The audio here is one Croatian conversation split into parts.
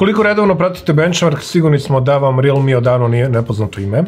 Ukoliko redovno pratite benchmark, sigurni smo da vam Realme odavno nije nepoznato ime.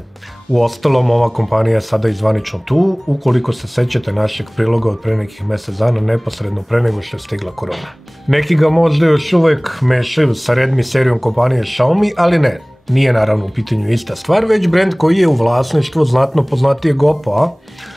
U ostalom, ova kompanija je sada izvanično tu, ukoliko se sećate našeg priloga od pre nekih mjesec dana, neposredno pre nego što je stigla korona. Neki ga možda još uvek mešaju sa Redmi serijom kompanije Xiaomi, ali ne, nije naravno u pitanju ista stvar, već brand koji je u vlasništvu znatno poznatije Oppo-a,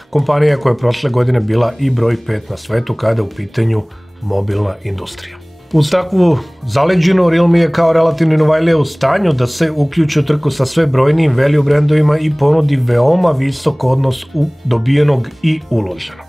kompanija koja je prošle godine bila i broj 5 na svetu kada je u pitanju mobilna industrija. Uz takvu zaleđinu Realme je kao relativni novajlija u stanju da se uključi u trku sa sve brojnijim value brandovima i ponudi veoma visok odnos u dobijenog i uloženog.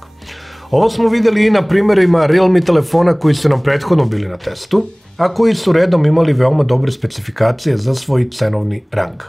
Ovo smo vidjeli i na primjerima Realme telefona koji su nam prethodno bili na testu, a koji su redom imali veoma dobre specifikacije za svoj cenovni rang.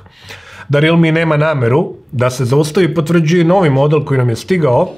Da Realme nema nameru da se zaustavi potvrđuje novi model koji nam je stigao,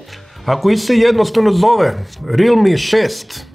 a koji se jednostavno zove Realme 6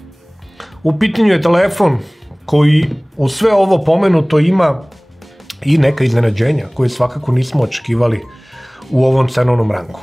u pitanju je telefon koji u sve ovo pomenuto ima i neka iznenađenja koje svakako nismo očekivali u ovom cenovnom rangu.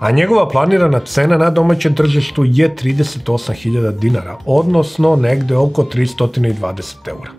A njegova planirana cena na domaćem tržištu je 38.000 dinara, odnosno negde oko 320 eura.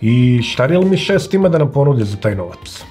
I šta Realme 6 ima da nam ponudi za taj novac?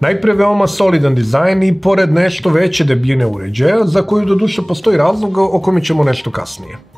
Najpre veoma solidan dizajn i pored nešto veće debljine uređaja, za koju do duše postoji razlog o kome ćemo nešto kasnije.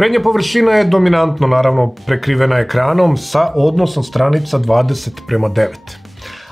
Prednja površina je dominantno naravno prekrivena ekranom sa odnosom stranica 20 prema 9.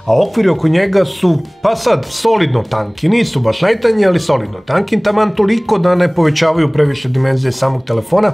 A okviri oko njega su, pa sad, solidno tanki. Nisu baš najtanji, ali solidno tanki. Taman toliko da ne povećavaju previše dimenzije samog telefona,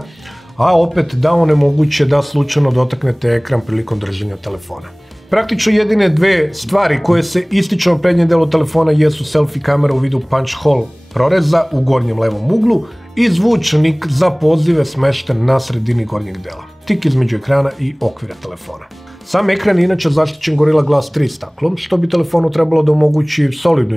a opet da onemoguće da slučajno dotaknete ekran prilikom držanja telefona. Praktično jedine dve stvari koje se ističu na prednjem delu telefona jesu selfie kamera u vidu punch hole proreza u gornjem levom uglu i zvučnik za pozive smešten na sredini gornjeg dela, tik između ekrana i okvira telefona. Sam ekran je inače zaštićen Gorilla Glass 3 staklom, što bi telefonu trebalo da omogući solidnu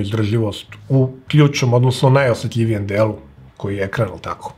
izdržljivost u ključnom, odnosno najosjetljivijem delu koji je ekran, ali tako.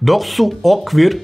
Dok su okvir,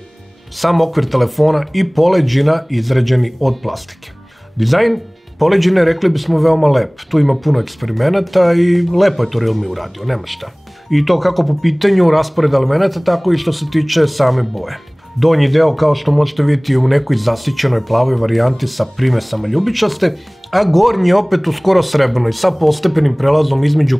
sam okvir telefona i poleđina izrađeni od plastike. Dizajn poleđine rekli bismo veoma lep, tu ima puno eksperimenata i lepo je to Realme uradio, nema šta i to kako po pitanju rasporeda elemenata, tako i što se tiče same boje. Donji deo, kao što možete vidjeti, je u nekoj zasićenoj plavoj varijanti sa primesama ljubičaste, a gornji opet u skoro srebrnoj, sa postepenim prelazom između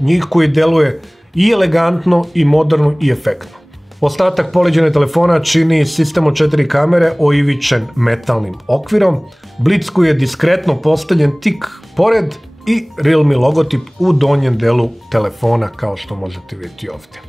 njih koji deluje i elegantno, i moderno, i efektno. Ostatak poleđene telefona čini sistem od četiri kamere oivičen metalnim okvirom, blic koji je diskretno postavljen tik pored i Realme logotip u donjem delu telefona kao što možete vidjeti ovdje.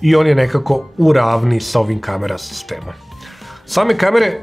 I on je nekako u ravni sa ovim kamera sistemom. Same kamere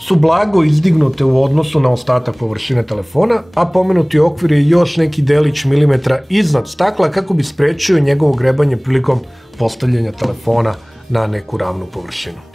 su blago izdignute u odnosu na ostatak površine telefona, a pomenuti okvir je još neki delić milimetra iznad stakla kako bi sprečio njegovo grebanje prilikom postavljanja telefona na neku ravnu površinu.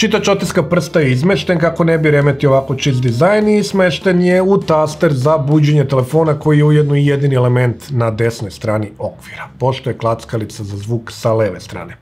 Čitač otiska prsta je izmešten kako ne bi remetio ovako čist dizajn i smešten je u taster za buđenje telefona koji je ujedno i jedini element na desnoj strani okvira, pošto je klackalica za zvuk sa leve strane.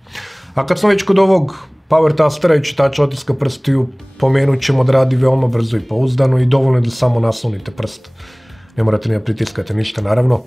A kad smo već kod ovog power tastera i čitača otiska prstiju, pomenut ćemo da radi veoma brzo i pouzdano i dovoljno je da samo naslonite prst. Ne morate ni da pritiskate ništa naravno.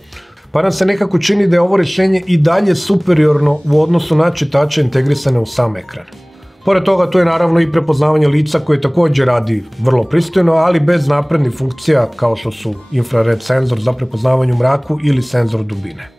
Pa nam se nekako čini da je ovo rješenje i dalje superiorno u odnosu na čitače integrisane u sam ekran. Pored toga tu je naravno i prepoznavanje lica koje također radi vrlo pristojno, ali bez naprednih funkcija kao što su infrared senzor za prepoznavanje u mraku ili senzor dubine.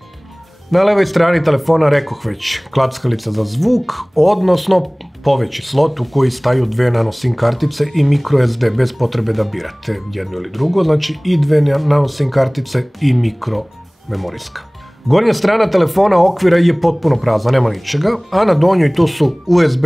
Na levoj strani telefona rekoh već klackalica za zvuk, odnosno poveći slot u koji staju dve nano SIM kartice i micro SD bez potrebe da birate jedno ili drugo, znači i dve nano SIM kartice i mikro memoriska. Gornja strana telefona okvira je potpuno prazna, nema ničega, a na donjoj tu su USB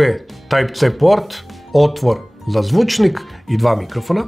Type-C port, otvor za zvučnik i dva mikrofona,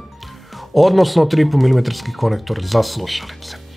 odnosno 3,5 mm konektor za slušalice.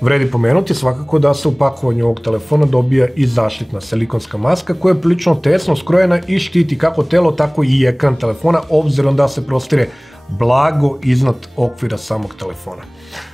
Vredi pomenuti svakako da se u pakovanju ovog telefona dobija i zaštitna silikonska maska koja je prilično tesno skrojena i štiti kako telo tako i ekran telefona obzirom da se prostire blago iznad okvira samog telefona.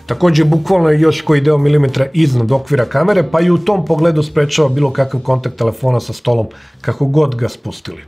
Također bukvalno je još koji deo milimetra iznad okvira kamere, pa i u tom pogledu sprečava bilo kakav kontakt telefona sa stolom, kako god ga spustili.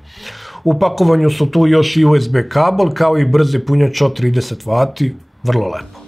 U pakovanju su tu još i USB kabel, kao i brzi punjač od 30 W, vrlo lepo.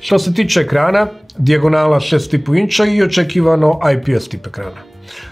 Što se tiče ekrana, dijagonala 6,5 inča i očekivano IPS tip ekrana.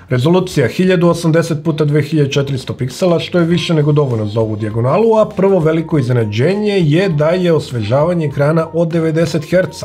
Rezolucija 1080 x 2400 piksela što je više nego dovoljno za ovu dijagonalu, a prvo veliko iznenađenje je da je osvežavanje ekrana od 90 Hz.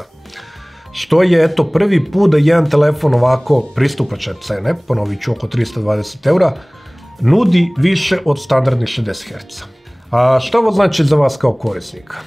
Što je eto prvi put da jedan telefon ovako pristupače cene, ponovit ću oko 320 eura, nudi više od standardnih 60 Hz. A šta ovo znači za vas kao korisnika?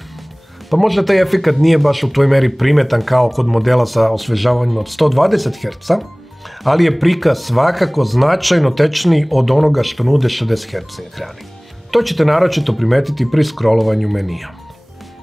Pa možda taj efekat nije baš u toj meri primetan kao kod modela sa osvežavanjem od 120 Hz, ali je prikaz svakako značajno tečniji od onoga što nude 60 Hz ekrani. To ćete naročito primetiti pri scrollovanju menija.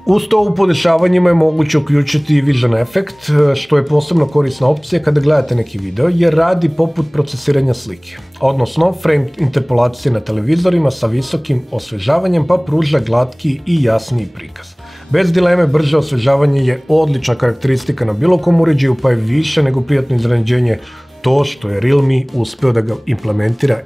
Uz to u podešavanjima je moguće uključiti Vision Effect, što je posebno korisna opcija kada gledate neki video, jer radi poput procesiranja slike, odnosno frame interpolacije na televizorima sa visokim osvežavanjem pa pruža glatki i jasniji prikaz. Bez dileme brže osvežavanje je odlična karakteristika na bilo kom uređaju pa je više nego prijatno iznenađenje to što je Realme uspio da ga implementira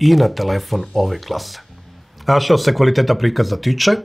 i na telefon ove klase. A što se kvaliteta prikaza tiče,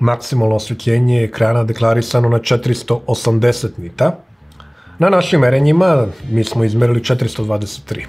maksimalno osvjetljenje ekrana deklarisano na 480 nita. Na našim merenjima mi smo izmerili 423.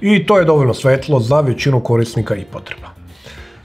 I to je dovoljno svetlo za većinu korisnika i potreba.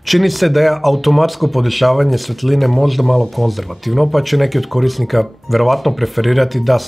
Čini se da je automatsko podešavanje svetline možda malo konzervativno, pa će neki od korisnika verovatno preferirati da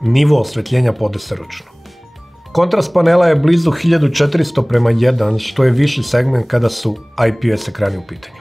nivo osvetljenja podese ručno. Kontrast panela je blizu 1400 prema 1, što je viši segment kada su IPS ekrani u pitanju.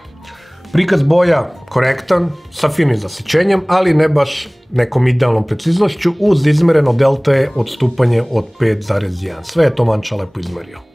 Prikaz boja korektan, sa finim zasićenjem, ali ne baš nekom idealnom preciznošću, uz izmereno delta je odstupanje od 5,1. Sve je to manča lepo izmerio.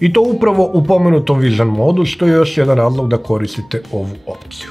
I to upravo u pomenutom Vision modu, što je još jedan razlog da koristite ovu opciju.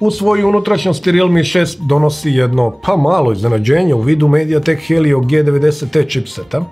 U svojoj unutrašnjosti Realme 6 donosi jedno pa malo iznenađenje u vidu Mediatek Helio G90T chipseta,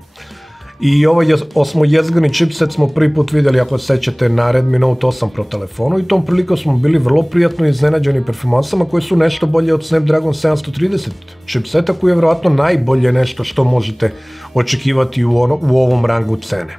i ovaj osmojezgani chipset smo prvi put vidjeli, ako se sećate, na Redmi Note 8 Pro telefonu i tom prilikom smo bili vrlo prijatno iznenađeni performansama koji su nešto bolje od Snapdragon 730 chipseta koji je vjerojatno najbolje nešto što možete očekivati u, ono, u ovom rangu cene.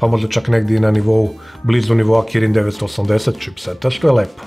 Pa možda čak negdje i na nivou, blizu nivoa Kirin 980 chipseta, što je lepo.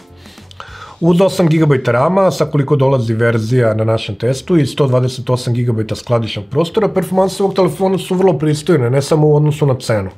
Uz 8 GB RAM-a, sa koliko dolazi verzija na našem testu i 128 GB skladišnog prostora, performanse ovog telefona su vrlo pristojne, ne samo u odnosu na cenu.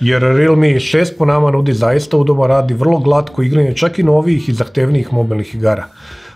Jer Realme 6 po nama nudi zaista udoma radi vrlo glatko igranje čak i novijih i zahtevnijih mobilnih igara.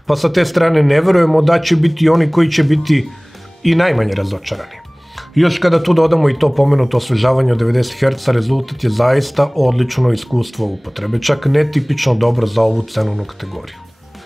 Pa sa te strane ne verujemo da će biti oni koji će biti i najmanje razočarani. Još kada tu dodamo i to pomenuto osvežavanje od 90 Hz, rezultat je zaista odlično iskustvo upotrebe, čak netipično dobro za ovu cenovnu kategoriju.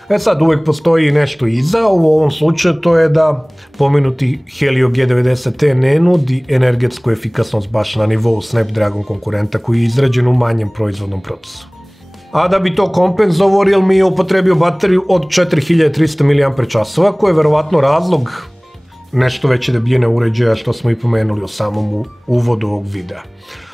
E sad, uvijek postoji nešto iza, u ovom slučaju to je da pomenuti Helio G90T ne nudi energetsku efikasnost baš na nivou Snapdragon konkurenta koji je izrađen u manjem proizvodnom procesu. A da bi to kompenzovao, Realme je upotrebio bateriju od 4300 mAh, koja je verovatno razlog nešto veće debljine uređaja što smo i pomenuli o samom uvodu ovog videa.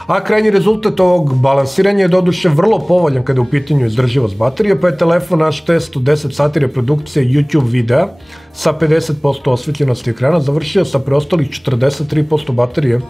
A krajnji rezultat ovog balansiranja je doduše vrlo povoljan kada je u pitanju izdrživost baterije, pa je telefon naš test u 10 sati reprodukcije YouTube videa sa 50% osvetljenosti ekrana završio sa preostalih 43% baterije,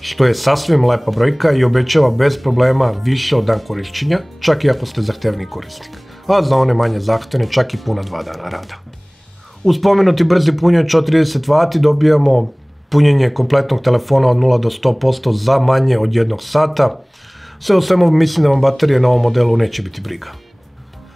što je sasvim lepa brojka i obećava bez problema više od dan korišćenja, čak i ako ste zahtevni korisnik. A za one manje zahtevne čak i puna dva dana rada. Uz spomenuti brzi punjač od 30 W dobijamo punjenje kompletnog telefona od 0 do 100% za manje od jednog sata. Sve u svemu mislim da vam baterije na ovom modelu neće biti briga.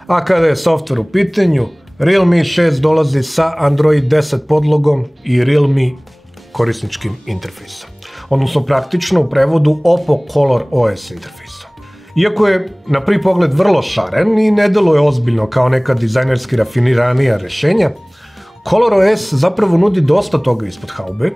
A kada je software u pitanju, Realme 6 dolazi sa Android 10 podlogom i Realme korisničkim interfejsom. Odnosno praktično u prevodu Oppo Color OS interfejsom. Iako je na prvi pogled vrlo šaren i ne deluje ozbiljno kao neka dizajnerski rafiniranija rješenja, ColorOS zapravo nudi dosta toga ispod haube,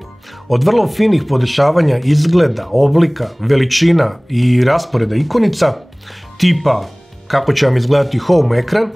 od vrlo finih podešavanja izgleda, oblika, veličina i rasporeda ikonica, tipa kako će vam izgledati home ekran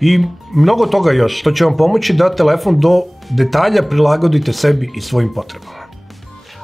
i mnogo toga još što će vam pomoći da telefon do detalja prilagodite sebi i svojim potrebama.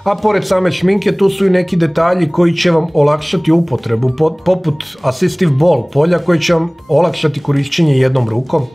A pored same šminke tu su i neki detalji koji će vam olakšati upotrebu poput Assistive Ball polja koji će vam olakšati korišćenje jednom rukom,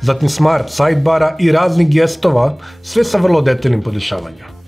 zatim smart sidebara i raznih gestova, sve sa vrlo detaljnim podešavanjem.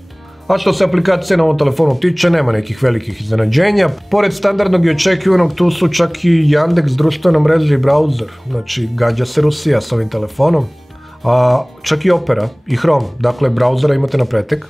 A što se aplikacije na ovom telefonu tiče, nema nekih velikih iznenađenja. Pored standardnog i očekivanog, tu su čak i Yandex, društvena mreža i browser. Znači, gađa se Rusija s ovim telefonom. A čak i Opera i Chrome, dakle, brauzera imate na pretek.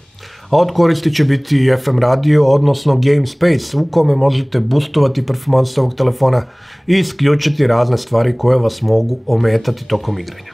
a od koristi će biti FM radio, odnosno Game Space, u kome možete boostovati performance ovog telefona i isključiti razne stvari koje vas mogu ometati tokom igranja.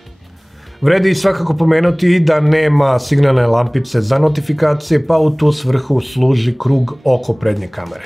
Vredi svakako pomenuti i da nema signalne lampice za notifikacije, pa u tu svrhu služi krug oko prednje kamere.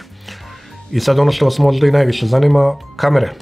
I sad ono što vas možda i najviše zanima, kamere.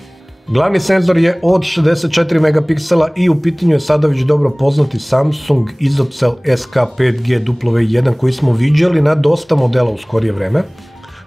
Glavni senzor je od 64 megapiksela i u pitanju je sada već dobro poznati Samsung Isocell SK5G W1 koji smo viđali na dosta modela u skorije vreme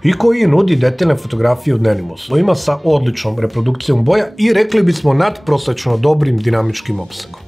i koji nudi detaljne fotografije u dnevnim uslovima sa odličnom reprodukcijom boja i rekli bismo nadprosečno dobrim dinamičkim opsegom.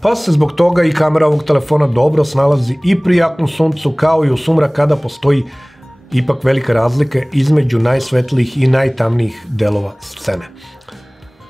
Pa se zbog toga i kamera ovog telefona dobro snalazi i pri jakom suncu kao i u sumrak kada postoji ipak velika razlika između najsvetlijih i najtamnijih delova scene.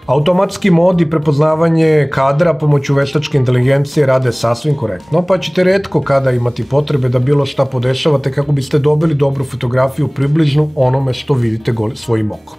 Automatski mod i prepoznavanje kadra pomoću veštačke inteligencije rade sasvim korektno, pa ćete redko kada imati potrebe da bilo šta podešavate kako biste dobili dobru fotografiju približnu onome što vidite svojim okom.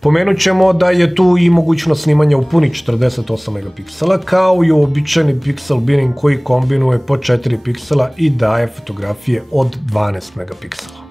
Pomenut ćemo da je tu i mogućnost snimanja u puni 48 megapiksela, kao i uobičajeni pixel binning koji kombinuje po 4 piksela i daje fotografije od 12 megapiksela.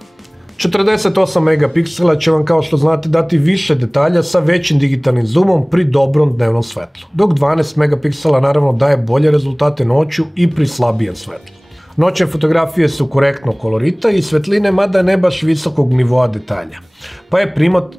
48 megapiksela će vam kao što znate dati više detalja sa većim digitalnim zoomom pri dobrom dnevnom svetlu, dok 12 megapiksela naravno daje bolje rezultate noću i pri slabijem svetlu. Noćne fotografije su korektno kolorita i svetline mada ne baš visokog nivoa detalja, pa je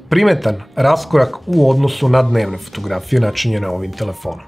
primetan raskorak u odnosu na dnevne fotografije načinjene ovim telefonom.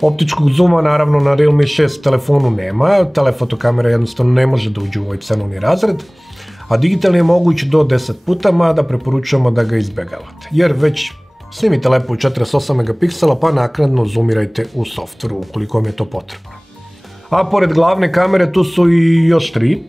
Optičkog zooma naravno na Realme 6 telefonu nema, telefotokamera jednostavno ne može da uđe u ovaj cenovni razred, a digitalni je moguć do 10 puta, mada preporučujemo da ga izbjegavate, jer već snimite lepo u 48 megapiksela pa naknadno zoomirajte u softveru ukoliko vam je to potrebno. A pored glavne kamere tu su i još tri,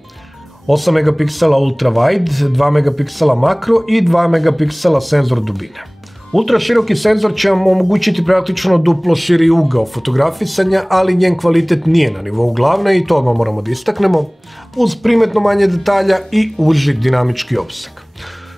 8 megapiksela ultra wide, 2 megapiksela makro i 2 megapiksela senzor dubine. Ultra široki senzor će vam omogućiti praktično duplo širi ugao fotografisanja, ali njen kvalitet nije na nivou glavne i to odmah moramo da istaknemo, uz primetno manje detalja i uži dinamički opseg.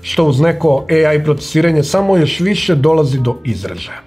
Što uz neko AI procesiranje samo još više dolazi do izražaja.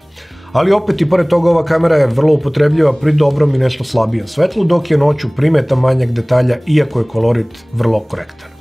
Ali opet i pored toga ova kamera je vrlo upotrebljiva pri dobrom i nešto slabijem svetlu, dok je noću primeta manjeg detalja iako je kolorit vrlo korektan.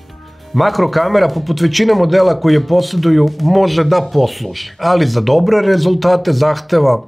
Makro kamera, poput većine modela koji je posjeduju, može da posluži, ali za dobre rezultate zahteva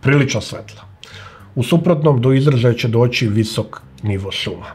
prilično svetla. U suprotnom, do izražaja će doći visok nivo šuma.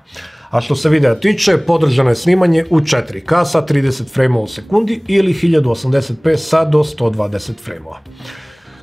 A što se videa tiče, podržano je snimanje u 4K sa 30 frame u sekundi ili 1080p sa do 120 frame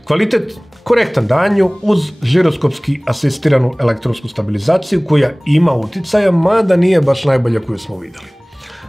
Kvalitet korektan danju uz žiroskopski asistiranu elektronsku stabilizaciju koja ima uticaja, mada nije baš najbolja koju smo vidjeli.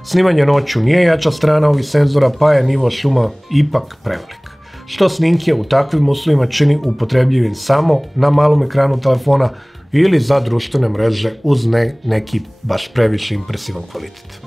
Snimanje noću nije jača strana ovih senzora, pa je nivo šuma ipak prevelik. Što snimke u takvim uslovima čini upotrebljivim samo na malom ekranu telefona ili za društvene mreže uz neki baš previše impresivan kvalitet.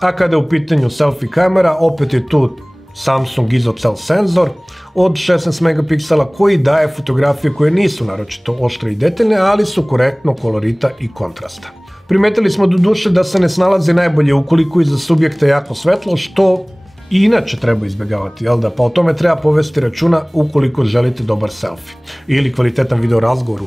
A kada je u pitanju selfie kamera, opet je tu Samsung ISOCELL senzor od 16 megapiksela koji daje fotografije koje nisu naročito oštre i detaljne, ali su korektno kolorita i kontrasta. Primetili smo do duše da se ne snalazi najbolje ukoliko iza subjekta jako svetlo, što i inače treba izbjegavati, jel da? Pa o tome treba povesti računa ukoliko želite dobar selfie. Ili kvalitetan video razgovor u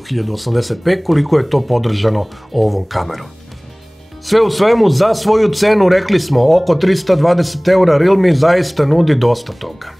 1080p koliko je to podržano ovom kamerom. Sve u svemu, za svoju cenu rekli smo oko 320 eura Realme zaista nudi dosta toga.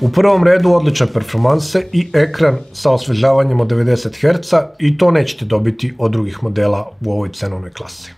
U prvom redu odlične performanse i ekran sa osvežavanjem od 90 Hz i to nećete dobiti od drugih modela u ovoj cenovnoj klasi.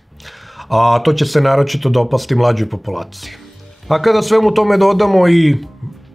A to će se naročito dopasti mlađoj populaciji. A kada svemu tome dodamo i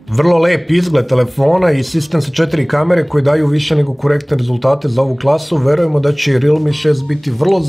vrlo lep izgled telefona i sistem sa četiri kamere koji daju više nego korektne rezultate za ovu klasu, verujemo da će Realme 6 biti vrlo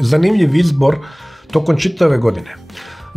zanimljiv izbor tokom čitave godine.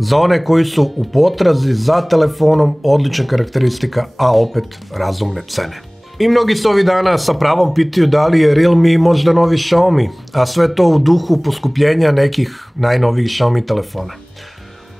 Za one koji su u potrazi za telefonom, odlična karakteristika, a opet razumne cene. I mnogi se ovih dana sa pravom pitaju da li je Realme možda novi Xiaomi, a sve to u duhu poskupljenja nekih najnovijih Xiaomi telefona.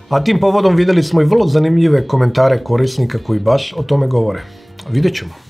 A tim povodom vidjeli smo i vrlo zanimljive komentare korisnika koji baš o tome govore. Vidjet ćemo.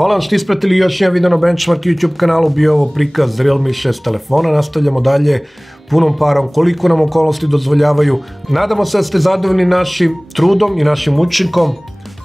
Hvala vam što ispratili još jedan video na Benchmark YouTube kanalu, bio ovo prikaz Realme 6 telefona, nastavljamo dalje punom parom koliko nam okolnosti dozvoljavaju. Nadamo se da ste zadovoljni našim trudom i našim učinkom.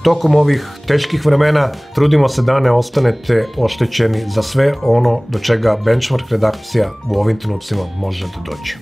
Tokom ovih teških vremena trudimo se da ne ostanete oštećeni za sve ono do čega Benchmark redakcija u ovim trenucima može da dođe.